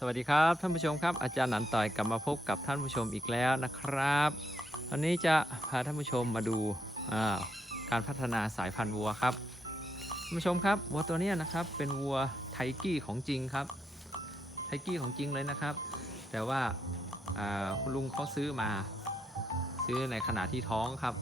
สวัสดีครับท่านผู้ชมครับอาจารย์หนันต่อยกลับมาพบกับท่านผู้ชมอีกแล้วนะครับวันนี้จะพาท่านผู้ชมมาดูาการพัฒนาสายพันธุ์วัวครับท่านผู้ชมครับวัวตัวนี้นะครับเป็นวัวไทกี้ของจริงครับไทกี้ของจริงเลยนะครับ แต่ว่าคุณลุงเขาซื้อมาซื้อในขณะที่ท้องครับ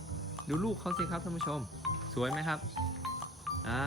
ดูลูกเขาสิครับท่านผู้ชมสวยไหมครับอ่า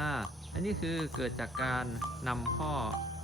อันนี้คือเกิดจากการนำพ่อ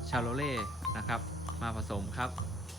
ชาโลเล่นะครับ มาผสมครับ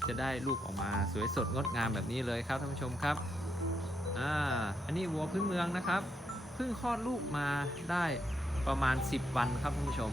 จะได้ลูกออกมาสวยสดงดงามแบบนี้เลยครับท่านผู้ชมครับอ่าอันนี้วัวพื้นเมืองนะครับเพิ่งคลอดลูกมาได้ประมาณ 10 วันครับท่านผู้ชม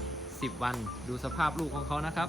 10 วันดูสภาพลูกของเขานะครับ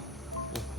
โอ้โห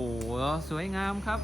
สวยงามครับ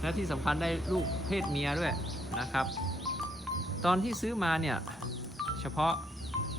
และที่สำคัญได้ลูกเพศเมียด้วยนะครับ ตอนที่ซื้อมาเนี่ยเฉพาะ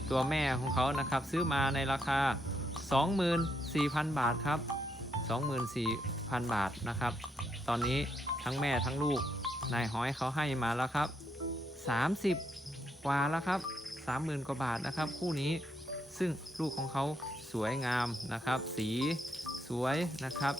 ตัวแม่ของเขานะครับ ซื้อมาในราคา 24,000 บาทครับ 24,000 บาทนะครับ ตอนนี้ทั้งแม่ทั้งลูกนายห้อยเขาให้มาแล้วครับ 30 กว่าแล้วครับ 30,000 กว่าบาทนะครับ คู่นี้ซึ่งลูกของเขาสวยงามนะครับ สีสวยนะครับ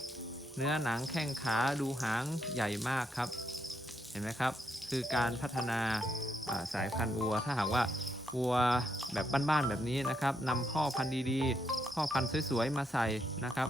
เนื้อหนังแข้งขาดูหางใหญ่มากครับ เห็นไหมครับ คือการพัฒนาสายพันธุ์วัว ถ้าหากว่าวัวแบบบ้านๆแบบนี้นะครับนำพ่อพันธุ์ดีๆ พ่อพันธุ์สวยๆมาใส่นะครับ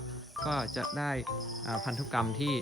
ก็จะได้พันธุกรรมที่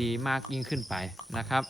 ดีมากยิ่งขึ้นไปนะครับ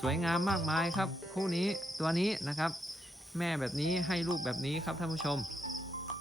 สวยงามมากมายครับ คู่นี้ตัวนี้นะครับ แม่แบบนี้ให้ลูกแบบนี้ครับท่านผู้ชม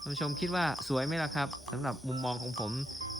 ท่านผู้ชมคิดว่าสวยไหมล่ะครับสำหรับมุมมองของผม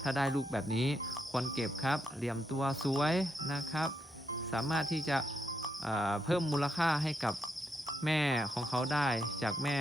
ถ้าได้ลูกแบบนี้ควรเก็บครับ เหลี่ยมตัวสวยนะครับ สามารถที่จะเพิ่มมูลค่าให้กับแม่ของเขาได้จากแม่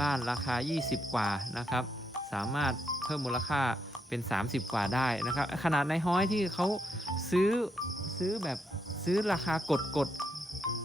บ้านๆราคา 20 กว่านะครับ สามารถเพิ่มมูลค่า เป็น 30 กว่าได้นะครับ ขนาดในห้อยที่เขาซื้อซื้อแบบซื้อราคากดกด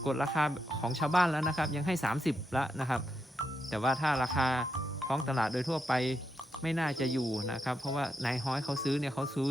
กดราคาของชาวบ้านแล้วนะครับ ยังให้ 30แล้วนะครับ แต่ว่าถ้าราคาท้องตลาดโดยทั่วไปไม่น่าจะอยู่นะครับ เพราะว่านายห้อยเขาซื้อเนี่ยเขาซื้อ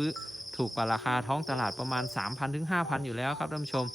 ถูกกว่าราคาท้องตลาดประมาณ 3,000ถึง5,000 อยู่แล้วครับท่านผู้ชม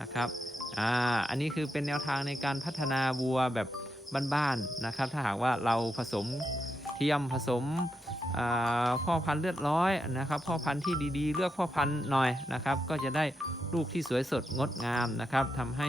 นะครับอ่าอันนี้คือเป็นแนวทางในการพัฒนาวัวแบบบ้านๆนะครับ ถ้าหากว่าเราผสมเทียมผสม พ่อพันธุ์เลือดร้อยนะครับพ่อพันธุ์ที่ดีๆ เลือกพ่อพันธุ์หน่อยนะครับ ก็จะได้ลูกที่สวยสดงดงามนะครับทำให้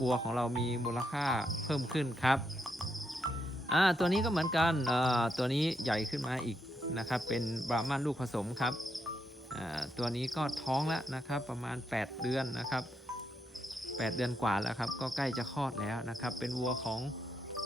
วัวของเรามีมูลค่าเพิ่มขึ้นครับตัวนี้ก็เหมือนกันตัวนี้ใหญ่ขึ้นมาอีกนะครับ เป็นบราหมันลูกผสมครับตัวนี้ก็ท้องแล้วนะครับประมาณ 8 เดือนนะครับ 8 เดือนกว่าแล้วครับ ก็ใกล้จะคลอดแล้วนะครับ เป็นวัวของ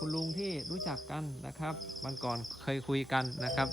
คุณลุงที่รู้จักกันนะครับ วันก่อนเคยคุยกันนะครับ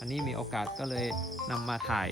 อันนี้มีโอกาสก็เลยนำมาถ่าย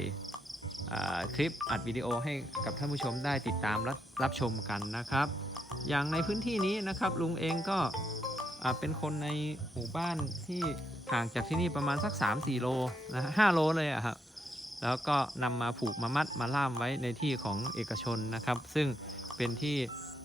คลิปอัดวิดีโอให้กับท่านผู้ชมได้ติดตามรับรับชมกันนะครับ อย่างในพื้นที่นี้นะครับลุงเองก็เป็นคนในหมู่บ้านที่ห่างจากที่นี่ประมาณสัก 3-4 โลนะฮะ5โลเลยอะครับแล้วก็นำมาผูกมามัดมาล่ามไว้ในที่ของเอกชนนะครับ ซึ่งเป็นที่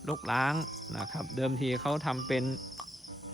ลกล้างนะครับ เดิมทีเขาทำเป็น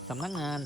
สำนักงาน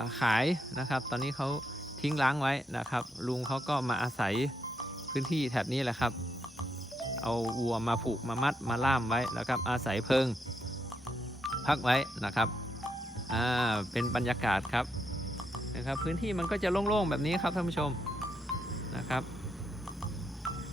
าขายนะครับ ตอนนี้เขาทิ้งล้างไว้นะครับ ลุงเขาก็มาอาศัยพื้นที่แถบนี้แหละครับ เอาวัวมาผูกมามัดมาล่ามไว้แล้วครับอาศัยเพิง พักไว้นะครับอ่าเป็นบรรยากาศครับนะครับ พื้นที่มันก็จะโล่งๆแบบนี้ครับท่านผู้ชมนะครับ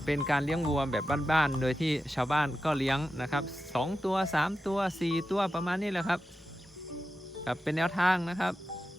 เป็นการเลี้ยงวัวแบบบ้านๆโดยที่ชาวบ้านก็เลี้ยงนะครับ 2 ตัว 3 ตัว 4 ตัวประมาณนี้แหละครับ ครับเป็นแนวทางนะครับ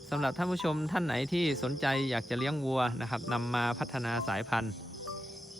สำหรับท่านผู้ชมท่านไหนที่สนใจอยากจะเลี้ยงวัวนะครับนำมาพัฒนาสายพันธุ์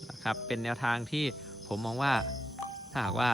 นะครับเป็นแนวทางที่ผมมองว่าถ้าหากว่า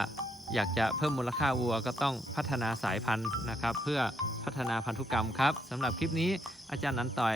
อยากจะเพิ่มมูลค่าวัวก็ต้องพัฒนาสายพันธุ์นะครับ เพื่อพัฒนาพันธุกรรมครับสำหรับคลิปนี้อาจารย์นันต่อย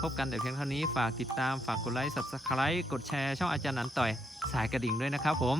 พบกันแต่เพียงเท่านี้ฝากติดตามฝากกดไลค์ subscribe กดแชร์ช่องอาจารย์นันต่อยสายกระดิ่งด้วยนะครับผม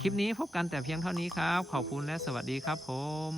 คลิปนี้พบกันแต่เพียงเท่านี้ครับ ขอบคุณและสวัสดีครับผม